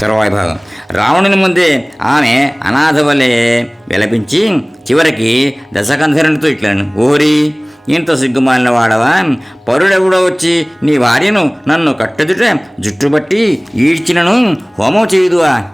తరువాయి భాగం రావణుని ముందే ఆమె అనాథ వలె విలపించి చివరికి దశకంధరునితో ఇట్లాను ఓరి ఇంత సిగ్గుమాలిన వాడవా పరుడెవడో వచ్చి నీ భార్యను నన్ను కట్టెదుట జుట్టుబట్టి ఈడ్చినను హోమం చేయుదువా?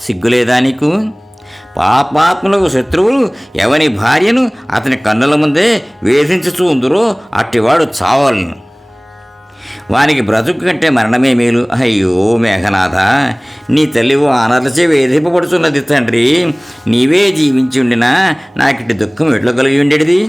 సిగ్గులేదా నీకు? పాపాత్ములకు శత్రువులు ఎవని భార్యను అతని కన్నుల ముందే వేధించుచూ ఉందరో అట్టివాడు చావాలను. వానికి బ్రతుకు కంటే మరణమే మేలు. అయ్యో మేఘనాథ నీ తల్లివు అనాథచే వేధింపబడుతున్నది తండ్రి. నీవే జీవించి ఉండినా నాకిటి దుఃఖం ఎట్లా కలిగి ఉండేది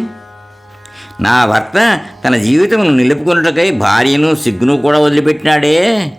నా భర్త తన జీవితమును నిలుపుకున్నటకై భార్యను సిగ్గును కూడా వదిలిపెట్టినాడే.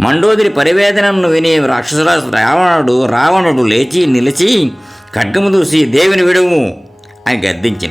మండోదిరి పరివేదనను విని రాక్షసరాజు రావణుడు రావణుడు లేచి నిలిచి ఖడ్గము దూసి దేవిని విడుము అని గద్దించిన.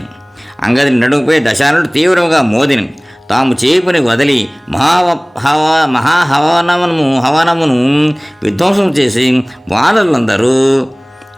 అంగదిని నడుముపై దశానుడు తీవ్రంగా మోదిని. తాము చేపని వదిలి మహా హవ మహాహవనమును హవనమును విధ్వంసం చేసి వానరులందరూ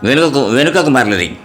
వెనుకకు వెనుకకు మరలరి.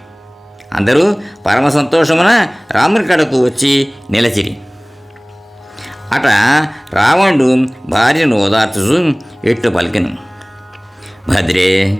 అందరూ పరమ సంతోషమున రాముని కడకు వచ్చి నిలచిరి. అట రావణుడు భార్యను ఓదార్చుచు ఎట్టు పలికిను. భద్రే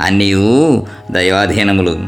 అన్నీయు దైవాధీనములు.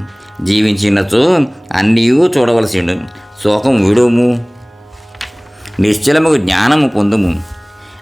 జీవించినచో అన్నీయు చూడవలసిండు. శోకం విడుము. నిశ్చలము జ్ఞానము పొందుము.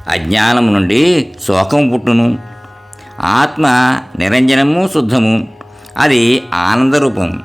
అజ్ఞానము నుండి శోకము పుట్టును. ఆత్మ నిరంజనము శుద్ధము. అది ఆనందరూపం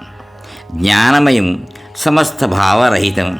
జ్ఞానమయం సమస్త భావరహితం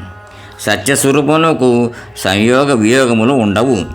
సత్యస్వరూపమునకు సంయోగ వియోగములు ఉండవు.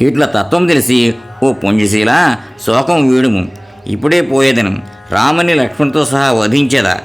ఇట్లా తత్వం తెలిసి ఓ పుంజశీల శోకం వీడుము. ఇప్పుడే పోయేదను రాముని లక్ష్మణతో సహా వధించేదా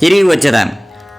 తిరిగి వచ్చేదా.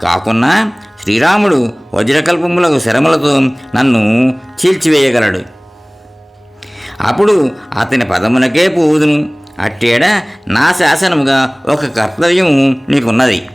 కాకున్నా శ్రీరాముడు వజ్రకల్పములకు శరములతో నన్ను చీల్చివేయగలడు. అప్పుడు అతని పదమునకే పోవుదును. అట్టేడ నా శాసనముగా ఒక కర్తవ్యం నీకున్నది.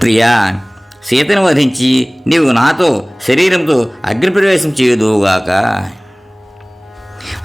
ప్రియా సీతను వధించి నీవు నాతో శరీరంతో అగ్నిప్రవేశం చేయదువుగాక.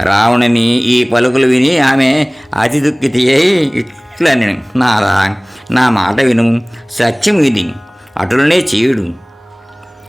రావణుని ఈ పలుకులు విని ఆమె అతి దుఃఖితి అయి ఇట్లా నారా నా మాట విను. సత్యం ఇది. అటులనే చేయుడు.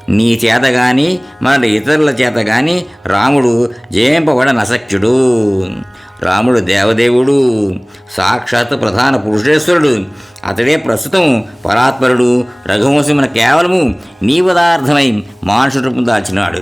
నీ చేత గాని మన ఇతరుల చేత గాని రాముడు జయింపబడ నసక్యుడు రాముడు దేవదేవుడు సాక్షాత్ ప్రధాన పురుషేశ్వరుడు. అతడే ప్రస్తుతం పరాత్పరుడు రఘువంశమున కేవలము నీ పదార్థమై మానుష రూపం దాల్చినాడు.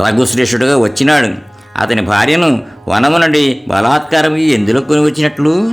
రఘుశ్రేష్ఠుడుగా వచ్చినాడు. అతని భార్యను వనము నుండి బలాత్కారం ఎందులో కొని వచ్చినట్లు?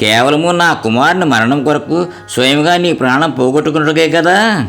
కేవలము నా కుమారుని మరణం కొరకు స్వయంగా నీ ప్రాణం పోగొట్టుకున్నట్టుగే కదా.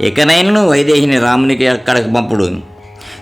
ఇకనైనను వైదేహిని రామునికి అక్కడికి పంపుడు.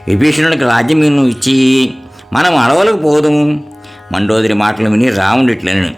విభీషణుడికి రాజ్యమును ఇచ్చి మనం అడవులకు పోదుము. మండోదరి మాటలు విని రాముడు ఇట్లను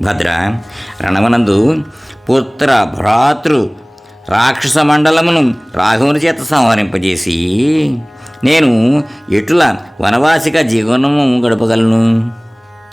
భద్ర రణమనందు పుత్ర భ్రాతృ రాక్షస మండలమును రాఘవుని చేత సంహరింపజేసి నేను ఎటుల వనవాసిక జీవనము గడపగలను?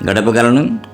గడపగలను?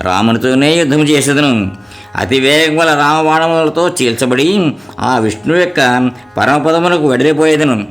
రామునితోనే యుద్ధం చేసేదను. అతివేగముల రామబాణములతో చీల్చబడి ఆ విష్ణు యొక్క పరమపదమునకు వెడలిపోయేదను.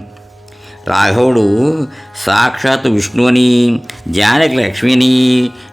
రాఘవుడు సాక్షాత్ విష్ణువని జానకి లక్ష్మిని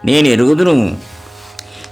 నేను ఎరుగుదును.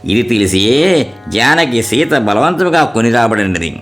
ఇది తెలిసియే జానకి సీత బలవంతుడుగా కొని రాబడినది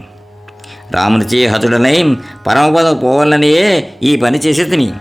రామునిచే హతుడనై పరమపదం పోవాలనియే ఈ పని చేసి తిని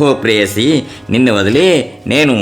ఓ ప్రేయసి నిన్ను వదిలి నేను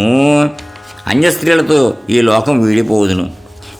అన్య స్త్రీలతో ఈ లోకం వీడిపోదును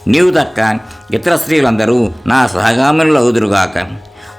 నీవు తక్క ఇతర స్త్రీలందరూ నా సహగాములు అవుదురుగాక.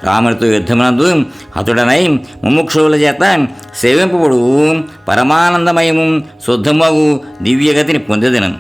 రామునితో యుద్ధమునందు హతుడనై ముముక్షువుల చేత సేవింపబడు పరమానందమయము శుద్ధమగు దివ్యగతిని పొందెదను.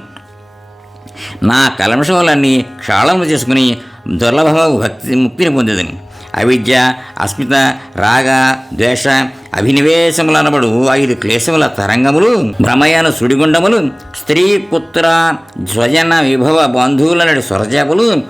నా కలంశములన్నీ క్షాళము చేసుకుని దుర్లభమగు భక్తి ముక్తిని పొందేదని. అవిద్య అస్మిత రాగ ద్వేష అభినివేశములు అనబడు ఐదు క్లేశముల తరంగములు భ్రమయను సుడిగుండములు స్త్రీ పుత్ర స్వజన విభవ బంధువులనడి స్వరజాపులు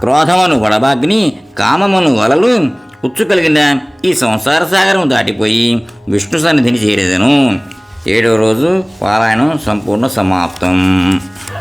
క్రోధమును వడబాగ్ని కామమును వలలు ఉచ్చు కలిగిన ఈ సంసార సాగరం దాటిపోయి విష్ణు సన్నిధిని చేరేదను. ఏడవ రోజు పారాయణం సంపూర్ణ సమాప్తం.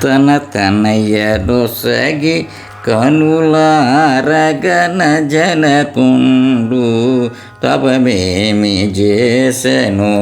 తన తనయ్య రొసగి కనులారగన జనకుండు తపమేమి చేసెను?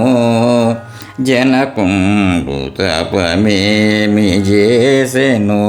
జనకుండు తపమేమి చేసెను?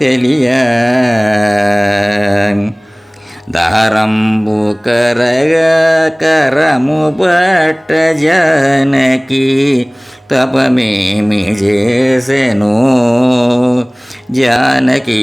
తెలియ దారంబు కరగ కరము పట్ట జనకి తపమేమి చేసెను? జానకీతపమేమి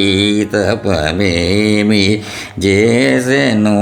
చేసెను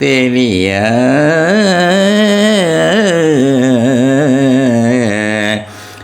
తెలియ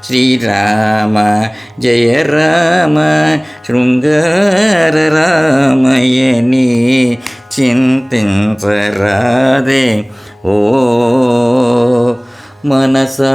శ్రీరామ జయ రామ శృంగార రామయని చింతించరాదే. ఓ మనసా